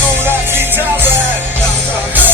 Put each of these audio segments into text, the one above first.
tu na gitarze Nasza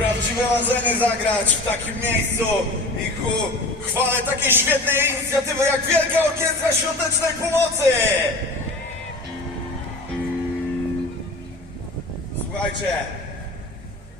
prawdziwe zagrać w takim miejscu i ku chwale takiej świetnej inicjatywy jak Wielka Orkiestra Świątecznej Pomocy! Słuchajcie,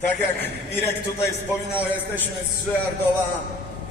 tak jak Irek tutaj wspominał, jesteśmy z Żyardowa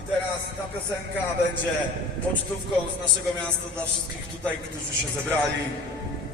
i teraz ta piosenka będzie pocztówką z naszego miasta dla wszystkich tutaj, którzy się zebrali.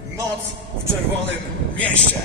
Noc w Czerwonym Mieście.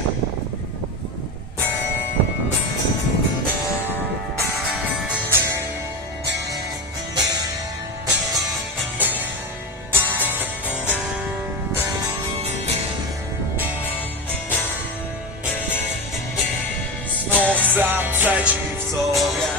Znów za przeciw sobie.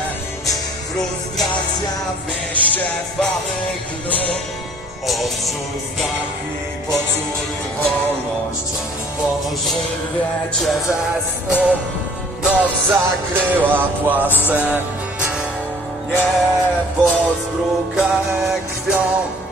Frustracja w mieście fabryk dróg Odczuł strach i poczuł wolność. Pożywia cię ze snu Noc zakryła płaszcze Niebo zbrukane krwią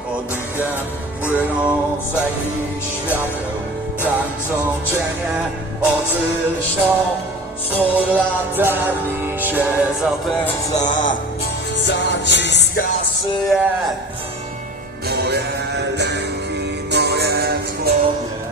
Odychem płyną rzeki świateł. Tańczą cienie, oczy lśnią Sznur latarni się zapętla Zaciska szyję. Moje lęki, moje fobie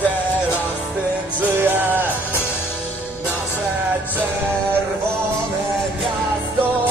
Teraz tym żyję. Nasze czerwone miasto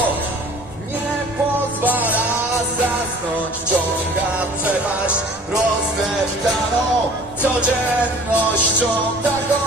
nie pozwala zasnąć, wciąga przepaść rozdeptaną codziennością taką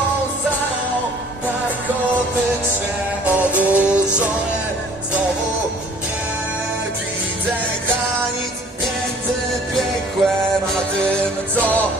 zmęczone Znowu nie widzę granic Między piekłem a tym, co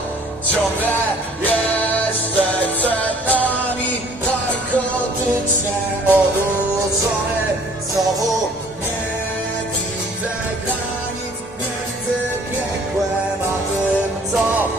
ciągle jeszcze przed nami. Narkotycznie odrzucony Znowu nie widzę granic Między piekłem a tym, co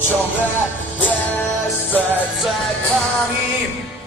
ciągle jeszcze przed nami.